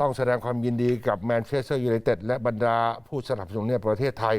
ต้องแสดงความยินดีกับแมนเชสเตอร์ยูไนเต็ดและบรรดาผู้สนับสนุนในประเทศไทย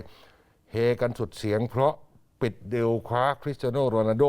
เฮกันสุดเสียงเพราะปิดเดลคว้าคริสเตียโนโรนัลโด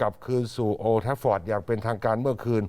กลับคืนสู่โอลด์แทัฟฟอร์ดอย่างเป็นทางการเมื่อคืน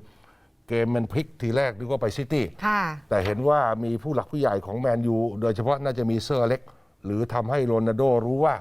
เกมมันพลิกทีแรกนึกว่าไปซิตี้ค่ะแต่เห็นว่ามีผู้หลักผู้ใหญ่ของแมนยูโดยเฉพาะน่าจะมีเซอร์เล็ก หรือทำให้โรนัลโดรู้ว่า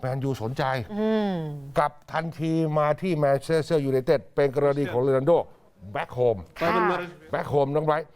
แมนยูสนใจกลับทันทีมาที่แมนเชสเตอร์ยูไนเต็ดเป็นกรณีของโรนัลโด แบ็คโฮมค่ะ แบ็คโฮมน้องไบรท์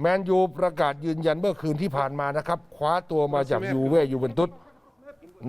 แมนยูประกาศยืนยันเมื่อคืนที่ผ่านมานะครับ คว้าตัวมาจากยูเวยูเวนตุส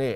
นี่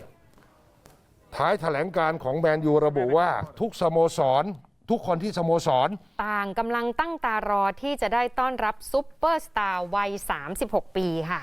ท้ายแถลงการของแมนยูระบุว่า ทุกสโมสร ทุกคนที่สโมสร ต่างกำลังตั้งตารอที่จะได้ต้อนรับซุปเปอร์สตาร์วัย 36 ปีค่ะ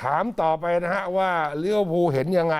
ถามต่อไปนะฮะว่าเลี้ยวภูลเห็นยังไง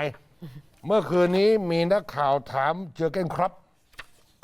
เมื่อคืนนี้มีนักข่าวถามเจอเกนครับ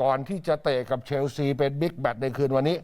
ก่อนที่จะเตะกับเชลซีเป็นบิ๊กแบตในคืนวันนี้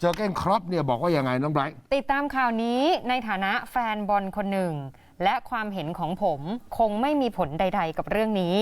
เจอเกนครับเนี่ยบอกว่ายังไงน้องไบรท์ติดตามข่าวนี้ในฐานะแฟนบอลคนหนึ่ง และความเห็นของผมคงไม่มีผลใด ๆ กับเรื่องนี้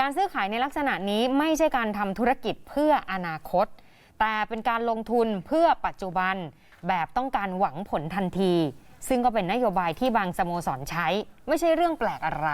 การซื้อขายในลักษณะนี้ไม่ใช่การทำธุรกิจเพื่ออนาคต แต่เป็นการลงทุนเพื่อปัจจุบัน แบบต้องการหวังผลทันที ซึ่งก็เป็นนโยบายที่บางสโมสรใช้ ไม่ใช่เรื่องแปลกอะไร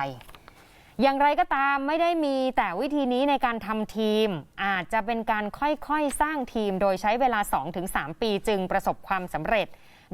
อย่างไรก็ตามไม่ได้มีแต่วิธีนี้ในการทำทีม อาจจะเป็นการค่อยๆ สร้างทีม โดยใช้เวลา 2-3 ปีจึงประสบความสำเร็จ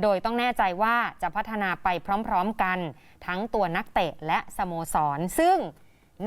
โดยต้องแน่ใจว่าจะพัฒนาไปพร้อมๆกัน ทั้งตัวนักเตะและสโมสร ซึ่ง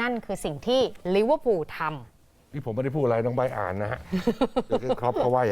นั่นคือสิ่งที่ลิเวอร์พูลทำ นี่ผมไม่ได้พูดอะไรน้องไบอ่านนะฮะเจอเกนครับเขาว่าอย่าง